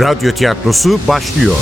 Radyo tiyatrosu başlıyor.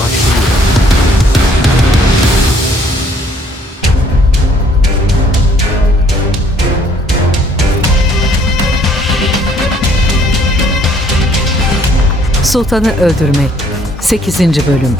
Sultanı Öldürmek 8. Bölüm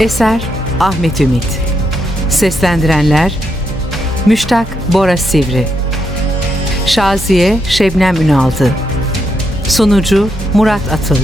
Eser Ahmet Ümit Seslendirenler Müştak Bora Sivri Şaziye Şebnem Ünaldı. Sunucu Murat Atıl.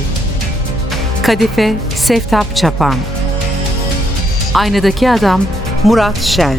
Kadife Seftap Çapan. Aynadaki Adam Murat Şen.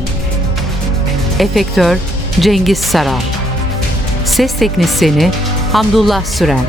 Efektör Cengiz Saral. Ses Teknisini Hamdullah Süren.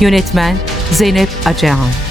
Yönetmen Zeynep Acehan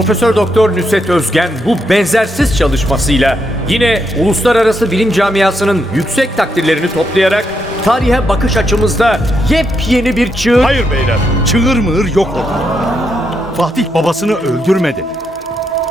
Profesör Doktor Nusret Özgen bu benzersiz çalışmasıyla yine uluslararası bilim camiasının yüksek takdirlerini toplayarak tarihe bakış açımızda yepyeni bir çığır... Hayır beyler, çığır mığır yok ortada. Fatih babasını öldürmedi.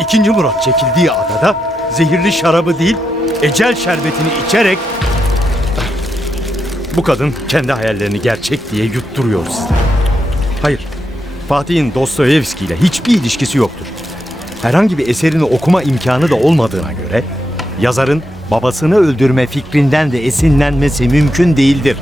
İkinci Murat çekildiği adada zehirli şarabı değil, ecel şerbetini içerek... Bu kadın kendi hayallerini gerçek diye yutturuyor size. Hayır, Fatih'in Dostoyevski ile hiçbir ilişkisi yoktur. Herhangi bir eserini okuma imkanı da olmadığına göre yazarın babasını öldürme fikrinden de esinlenmesi mümkün değildir.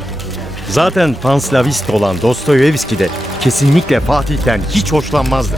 Zaten panslavist olan Dostoyevski de kesinlikle Fatih'ten hiç hoşlanmazdı.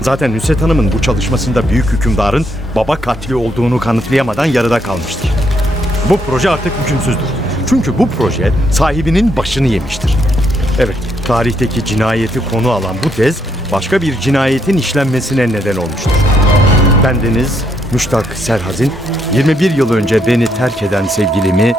Zaten Nusret Hanım'ın bu çalışmasında büyük hükümdarın baba katli olduğunu kanıtlayamadan yarıda kalmıştır. Bu proje artık hükümsüzdür. Çünkü bu proje sahibinin başını yemiştir. Evet, tarihteki cinayeti konu alan bu tez başka bir cinayetin işlenmesine neden olmuştur. Bendeniz Müştak Serhazin 21 yıl önce beni terk eden sevgilimi,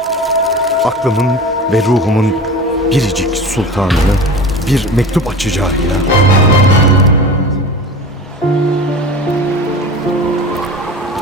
aklımın ve ruhumun biricik sultanını bir mektup açacağıyla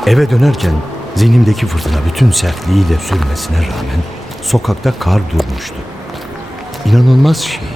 Eve dönerken zihnimdeki fırtına bütün sertliğiyle sürmesine rağmen sokakta kar durmuştu. İnanılmaz şey.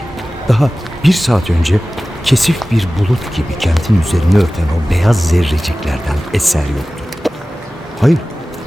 Daha bir saat önce kesif bir bulut gibi kentin üzerini örten o beyaz zerreciklerden eser yoktu. Hayır,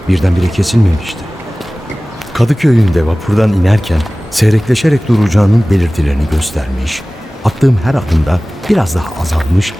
birdenbire kesilmemişti. Kadıköy'ünde vapurdan inerken seyrekleşerek duracağının belirtilerini göstermiş, attığım her adımda biraz daha azalmış,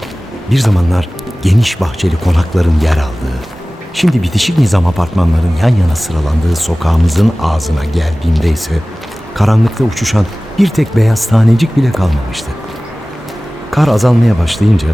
bir zamanlar geniş bahçeli konakların yer aldığı, şimdi bitişik nizam apartmanların yan yana sıralandığı sokağımızın ağzına geldiğimde ise karanlıkta uçuşan bir tek beyaz tanecik bile kalmamıştı. Kar azalmaya başlayınca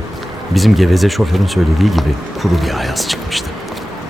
bizim geveze şoförün söylediği gibi kuru bir ayaz çıkmıştı.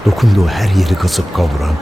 Dokunduğu her yeri kasıp kavuran,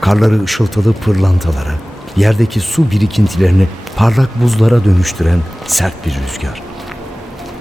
karları ışıltılı pırlantalara, yerdeki su birikintilerini parlak buzlara dönüştüren sert bir rüzgar.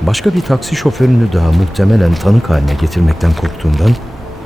Başka bir taksi şoförünü daha muhtemelen tanık haline getirmekten korktuğumdan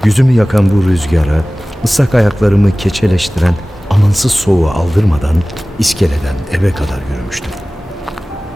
yüzümü yakan bu rüzgara, ıslak ayaklarımı keçeleştiren amansız soğuğu aldırmadan iskeleden eve kadar yürümüştüm.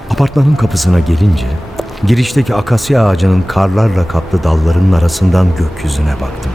Apartmanın kapısına gelince girişteki akasya ağacının karlarla kaplı dallarının arasından gökyüzüne baktım.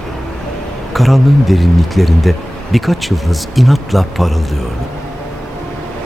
Karanlığın derinliklerinde birkaç yıldız inatla parıldıyordu.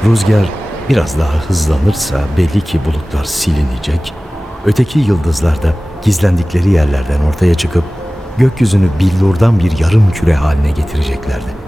Rüzgar biraz daha hızlanırsa belli ki bulutlar silinecek, öteki yıldızlar da gizlendikleri yerlerden ortaya çıkıp gökyüzünü billurdan bir yarım küre haline getireceklerdi.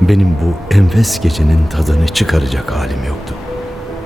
Benim bu enfes gecenin tadını çıkaracak halim yoktu.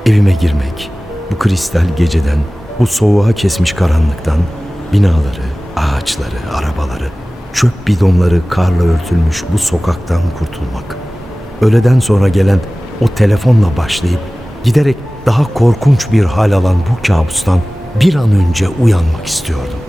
Evime girmek, bu kristal geceden, bu soğuğa kesmiş karanlıktan, binaları, ağaçları, arabaları, çöp bidonları karla örtülmüş bu sokaktan kurtulmak. Öğleden sonra gelen o telefonla başlayıp giderek daha korkunç bir hal alan bu kabustan bir an önce uyanmak istiyordum.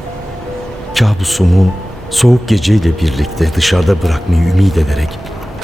Kabusumu soğuk geceyle birlikte dışarıda bırakmayı ümit ederek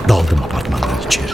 daldım apartmandan içeri.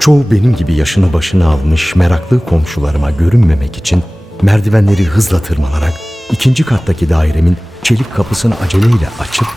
Çoğu benim gibi yaşını başına almış meraklı komşularıma görünmemek için merdivenleri hızla tırmanarak ikinci kattaki dairemin çelik kapısını aceleyle açıp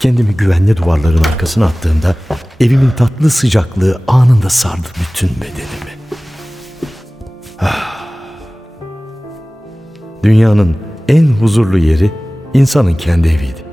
kendimi güvenli duvarların arkasına attığımda evimin tatlı sıcaklığı anında sardı bütün bedenimi. Ah. Dünyanın en huzurlu yeri insanın kendi eviydi.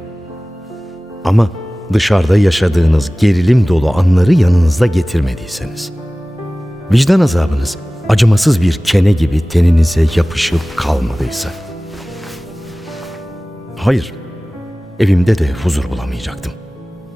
Ama dışarıda yaşadığınız gerilim dolu anları yanınızda getirmediyseniz. Vicdan azabınız acımasız bir kene gibi teninize yapışıp kalmadıysa. Hayır, evimde de huzur bulamayacaktım.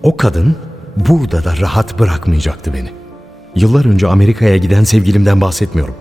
O kadın burada da rahat bırakmayacaktı beni. Yıllar önce Amerika'ya giden sevgilimden bahsetmiyorum.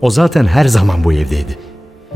O zaten her zaman bu evdeydi.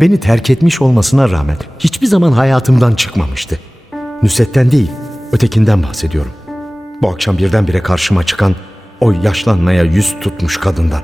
Beni terk etmiş olmasına rağmen hiçbir zaman hayatımdan çıkmamıştı. Nusret'ten değil, ötekinden bahsediyorum. Bu akşam birdenbire karşıma çıkan o yaşlanmaya yüz tutmuş kadından.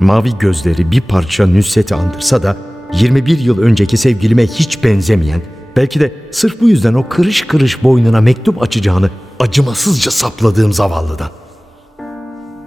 Mavi gözleri bir parça Nusret'i andırsa da 21 yıl önceki sevgilime hiç benzemeyen, belki de sırf bu yüzden o kırış kırış boynuna mektup açacağını acımasızca sapladığım zavallıdan.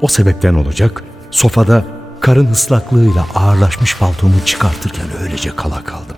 O sebepten olacak, sofada karın ıslaklığıyla ağırlaşmış paltomu çıkartırken öylece kala kaldım.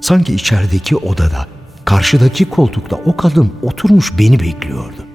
Sanki içerideki odada, karşıdaki koltukta o kadın oturmuş beni bekliyordu.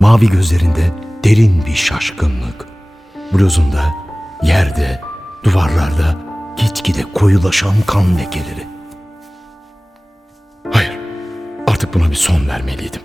Mavi gözlerinde derin bir şaşkınlık, bluzunda, yerde, duvarlarda gitgide koyulaşan kan lekeleri. Hayır, artık buna bir son vermeliydim.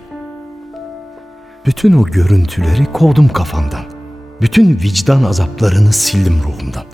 Bütün o görüntüleri kovdum kafamdan. Bütün vicdan azaplarını sildim ruhumdan.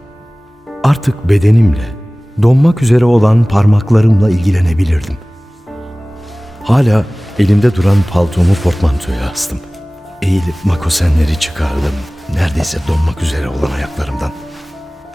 Artık bedenimle, donmak üzere olan parmaklarımla ilgilenebilirdim. Hala elimde duran paltomu portmantoya astım. Eğilip makosenleri çıkardım. Neredeyse donmak üzere olan ayaklarımdan.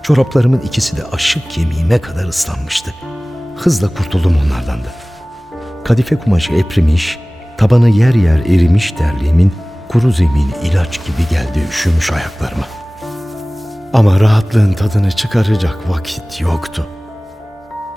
Çoraplarımın ikisi de aşık kemiğime kadar ıslanmıştı. Hızla kurtuldum onlardan da. Kadife kumaşı eprimiş, tabanı yer yer erimiş terliğimin kuru zemini ilaç gibi geldi üşümüş ayaklarıma. Ama rahatlığın tadını çıkaracak vakit yoktu.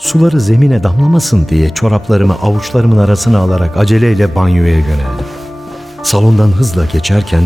Suları zemine damlamasın diye çoraplarımı avuçlarımın arasına alarak aceleyle banyoya yöneldim. Salondan hızla geçerken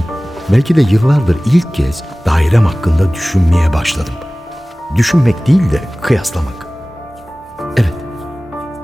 belki de yıllardır ilk kez dairem hakkında düşünmeye başladım. Düşünmek değil de kıyaslamak. Evet,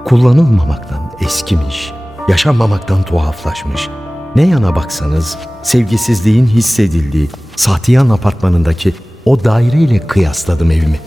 kullanılmamaktan eskimiş, yaşanmamaktan tuhaflaşmış. Ne yana baksanız sevgisizliğin hissedildiği Satiyan apartmanındaki o daireyle kıyasladım evimi.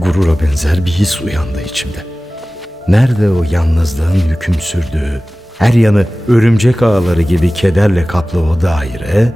Gurura benzer bir his uyandı içimde. Nerede o yalnızlığın hüküm sürdüğü, her yanı örümcek ağları gibi kederle kaplı o daire,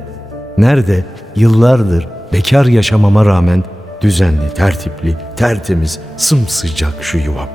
nerede yıllardır bekar yaşamama rağmen düzenli, tertipli, tertemiz, sımsıcak şu yuvam.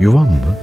Yuvam mı?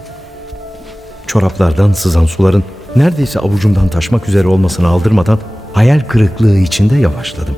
Çoraplardan sızan suların neredeyse avucumdan taşmak üzere olmasını aldırmadan hayal kırıklığı içinde yavaşladım.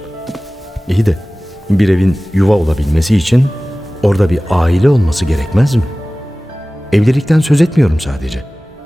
İyi de bir evin yuva olabilmesi için orada bir aile olması gerekmez mi? Evlilikten söz etmiyorum sadece.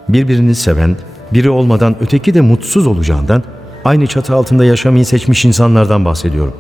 Birbirini seven, biri olmadan öteki de mutsuz olacağından aynı çatı altında yaşamayı seçmiş insanlardan bahsediyorum.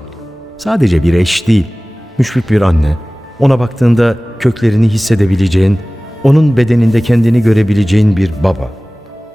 Sadece bir eş değil, müşfik bir anne, ona baktığında köklerini hissedebileceğin, onun bedeninde kendini görebileceğin bir baba.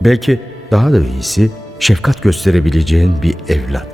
Belki daha da iyisi şefkat gösterebileceğin bir evlat.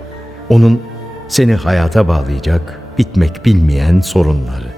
Onun seni hayata bağlayacak, bitmek bilmeyen sorunları.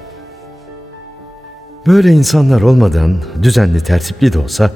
Böyle insanlar olmadan düzenli tertipli de olsa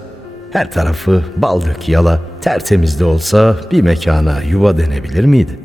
her tarafı bal dök yala tertemiz de olsa bir mekana yuva denebilir miydi?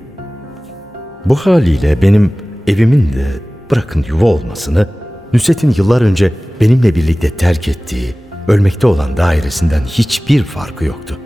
Bu haliyle benim evimin de bırakın yuva olmasını Nusret'in yıllar önce benimle birlikte terk ettiği, ölmekte olan dairesinden hiçbir farkı yoktu.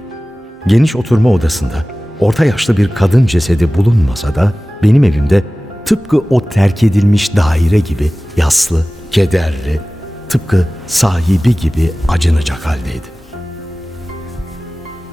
Geniş oturma odasında orta yaşlı bir kadın cesedi bulunmasa da benim evimde tıpkı o terk edilmiş daire gibi yaslı, kederli, tıpkı sahibi gibi acınacak haldeydi.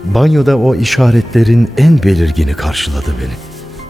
Banyoda o işaretlerin en belirgini karşıladı beni.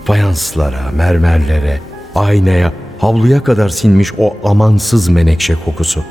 Fayanslara, mermerlere, aynaya, havluya kadar sinmiş o amansız menekşe kokusu.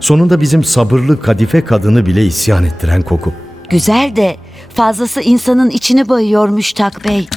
Sonunda bizim sabırlı kadife kadını bile isyan ettiren koku. Güzel de fazlası insanın içini bayıyor Müştak Bey.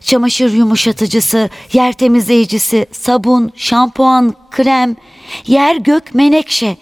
Çamaşır yumuşatıcısı, yer temizleyicisi, sabun, şampuan, krem, yer gök menekşe.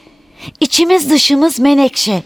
İçimiz dışımız menekşe.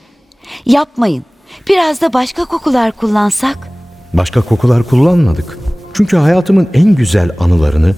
Yapmayın. Biraz da başka kokular kullansak. Başka kokular kullanmadık. Çünkü hayatımın en güzel anılarını,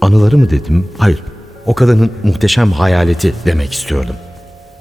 anıları mı dedim? Hayır, o kadının muhteşem hayaleti demek istiyordum.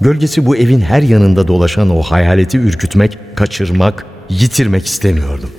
Gölgesi bu evin her yanında dolaşan o hayaleti ürkütmek, kaçırmak, yitirmek istemiyordum.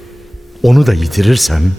Onu da yitirirsem...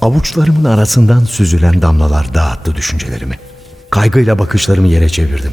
Avuçlarımın arasından süzülen damlalar dağıttı düşüncelerimi. Kaygıyla bakışlarımı yere çevirdim.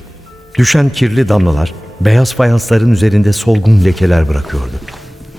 Düşen kirli damlalar beyaz fayansların üzerinde solgun lekeler bırakıyordu.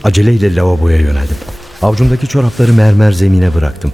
Aceleyle lavaboya yöneldim. Avcumdaki çorapları mermer zemine bıraktım.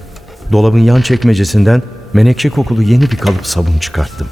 Dolabın yan çekmecesinden menekşe kokulu yeni bir kalıp sabun çıkarttım.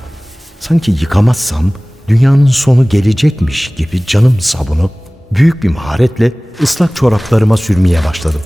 Sanki yıkamazsam dünyanın sonu gelecekmiş gibi canım sabunu büyük bir maharetle ıslak çoraplarıma sürmeye başladım.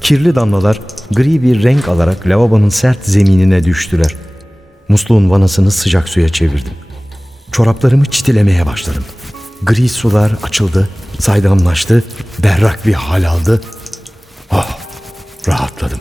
Kirli damlalar gri bir renk alarak lavabonun sert zeminine düştüler. Musluğun vanasını sıcak suya çevirdim. Çoraplarımı çitilemeye başladım. Gri sular açıldı, saydamlaştı, berrak bir hal aldı. Oh, rahatladım.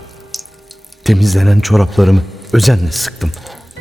Temizlenen çoraplarımı özenle sıktım.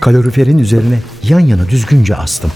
Kaloriferin üzerine yan yana düzgünce astım.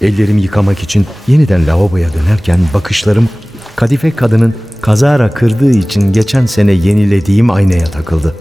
Ellerimi yıkamak için yeniden lavaboya dönerken bakışlarım kadife kadının kazara kırdığı için geçen sene yenilediğim aynaya takıldı.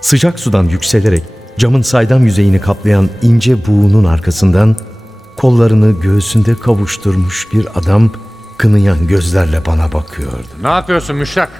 Sıcak sudan yükselerek camın saydam yüzeyini kaplayan ince buğunun arkasından kollarını göğsünde kavuşturmuş bir adam kınıyan gözlerle bana bakıyordu. Ne yapıyorsun Müştak?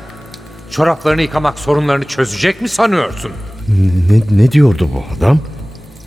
Çoraplarını yıkamak sorunlarını çözecek mi sanıyorsun? Ne, ne diyordu bu adam?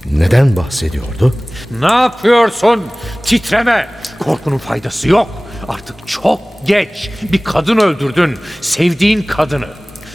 Neden bahsediyordu? Ne yapıyorsun? Titreme. Korkunun faydası yok. Artık çok geç. Bir kadın öldürdün. Sevdiğin kadını.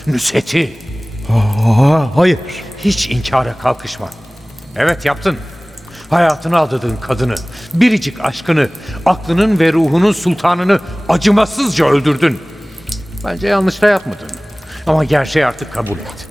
Nüseti. Aa, hayır. Hiç inkara kalkışma. Evet yaptın. Hayatını aldırdığın kadını, biricik aşkını, aklının ve ruhunun sultanını acımasızca öldürdün. Bence yanlış da yapmadın. Ama gerçeği artık kabul et.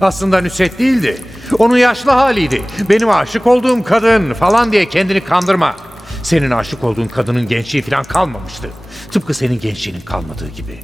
Aslında Nüset değildi. Onun yaşlı haliydi. Benim aşık olduğum kadın falan diye kendini kandırma. Senin aşık olduğun kadının gençliği falan kalmamıştı. Tıpkı senin gençliğinin kalmadığı gibi.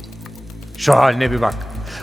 Şu haline bir bak.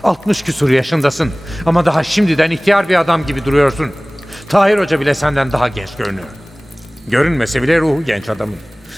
60 küsur yaşındasın ama daha şimdiden ihtiyar bir adam gibi duruyorsun. Tahir Hoca bile senden daha genç görünüyor. Görünmese bile ruhu genç adamın.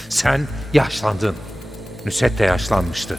Sen yaşlandın. Nüset de yaşlanmıştı.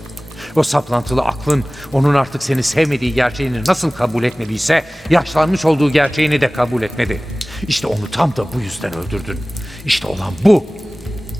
O saplantılı aklın onun artık seni sevmediği gerçeğini nasıl kabul etmediyse yaşlanmış olduğu gerçeğini de kabul etmedi. İşte onu tam da bu yüzden öldürdün. İşte olan bu.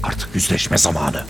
Artık yüzleşme zamanı.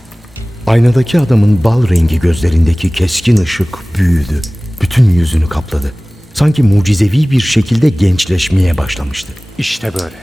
Aynadaki adamın bal rengi gözlerindeki keskin ışık büyüdü. Bütün yüzünü kapladı. Sanki mucizevi bir şekilde gençleşmeye başlamıştı. İşte böyle.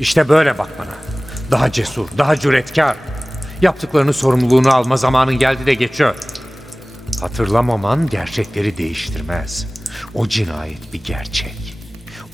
İşte böyle bak bana. Daha cesur, daha cüretkar. Yaptıklarının sorumluluğunu alma zamanın geldi de geçiyor. Hatırlamaman gerçekleri değiştirmez. O cinayet bir gerçek.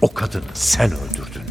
O kadını sen öldürdün.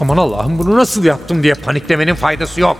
Aman Allah'ım bunu nasıl yaptım diye paniklemenin faydası yok.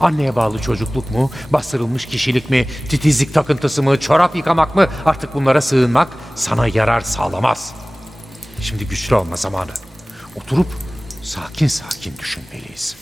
Anneye bağlı çocukluk mu, bastırılmış kişilik mi, titizlik takıntısı mı, çorap yıkamak mı artık bunlara sığınmak sana yarar sağlamaz. Şimdi güçlü olma zamanı. Oturup sakin sakin düşünmeliyiz.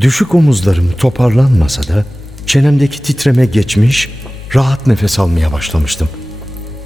Düşük omuzlarım toparlanmasa da çenemdeki titreme geçmiş, rahat nefes almaya başlamıştım.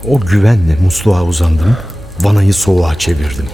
O güvenle musluğa uzandım, vanayı soğuğa çevirdim.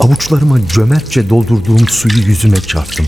Avuçlarıma cömertçe doldurduğum suyu yüzüme çarptım.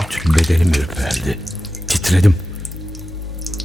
Bütün bedenim ürperdi. Titredim.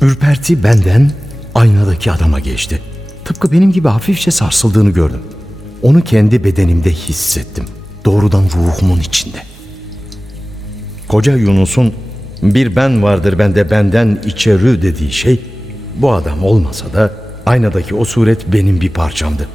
Ürperti benden aynadaki adama geçti. Tıpkı benim gibi hafifçe sarsıldığını gördüm. Onu kendi bedenimde hissettim. Doğrudan ruhumun içinde. Koca Yunus'un bir ben vardır bende benden içeri dediği şey bu adam olmasa da aynadaki o suret benim bir parçamdı.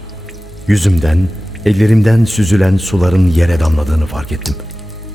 Yüzümden, ellerimden süzülen suların yere damladığını fark ettim.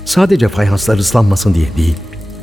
Sadece fayanslar ıslanmasın diye değil,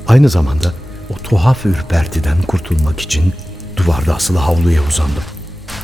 aynı zamanda o tuhaf ürpertiden kurtulmak için duvarda asılı havluya uzandım.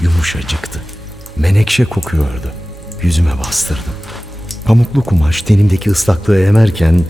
Yumuşacıktı. Menekşe kokuyordu. Yüzüme bastırdım. Pamuklu kumaş tenimdeki ıslaklığı emerken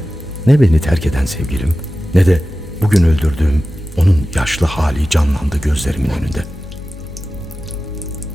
ne beni terk eden sevgilim ne de bugün öldürdüğüm onun yaşlı hali canlandı gözlerimin önünde.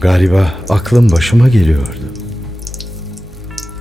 Galiba aklım başıma geliyordu.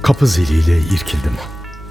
Kapı ziliyle irkildim.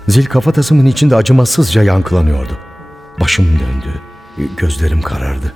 Zil kafatasımın içinde acımasızca yankılanıyordu. Başım döndü, gözlerim karardı.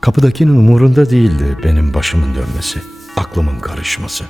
Kapıdakinin umurunda değildi benim başımın dönmesi, aklımın karışması.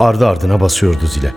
Ardı ardına basıyordu zile.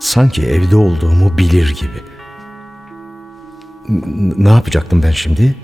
Sanki evde olduğumu bilir gibi. Ne yapacaktım ben şimdi?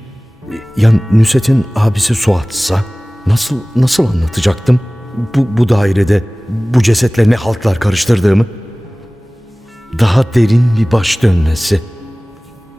Ya Nusret'in abisi Suat'sa nasıl nasıl anlatacaktım bu, bu dairede bu cesetle ne haltlar karıştırdığımı? Daha derin bir baş dönmesi.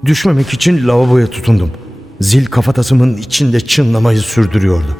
Düşmemek için lavaboya tutundum. Zil kafatasımın içinde çınlamayı sürdürüyordu.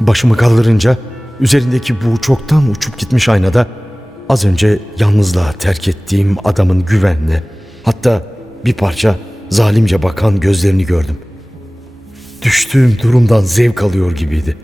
Başımı kaldırınca üzerindeki bu çoktan uçup gitmiş aynada az önce yalnızlığa terk ettiğim adamın güvenle hatta bir parça zalimce bakan gözlerini gördüm. Düştüğüm durumdan zevk alıyor gibiydi.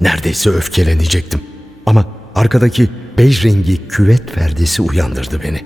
Neredeyse öfkelenecektim. Ama arkadaki bej rengi küvet perdesi uyandırdı beni.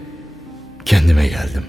Kendime geldim.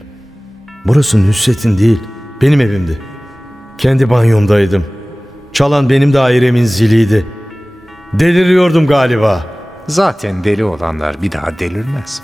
Burası Nusret'in değil, benim evimdi. Kendi banyomdaydım. Çalan benim dairemin ziliydi. Deliriyordum galiba. Zaten deli olanlar bir daha delirmez.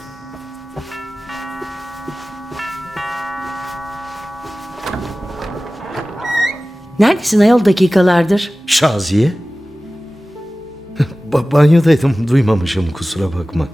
Neredesin ayol dakikalardır? Şaziye? Ba- banyodaydım, duymamışım kusura bakma.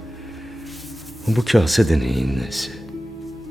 Bu kase de neyin nesi?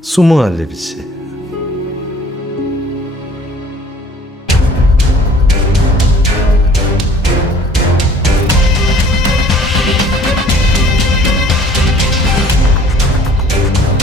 Su muhallebisi.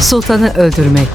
Sultanı öldürmek.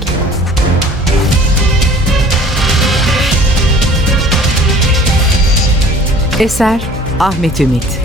Eser Ahmet Ümit.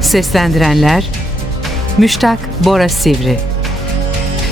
Seslendirenler Müştak Bora Sivri.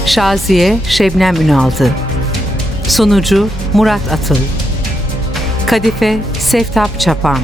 Şaziye Şebnem Ünaldı. Sunucu Murat Atıl. Kadife Seftap Çapan.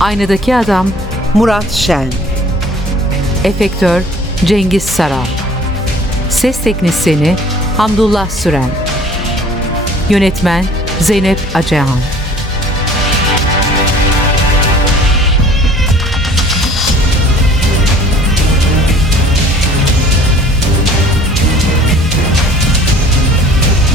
Aynadaki Adam Murat Şen. Efektör Cengiz Saral. Ses teknisyeni Hamdullah Süren. Yönetmen Zeynep Acehan.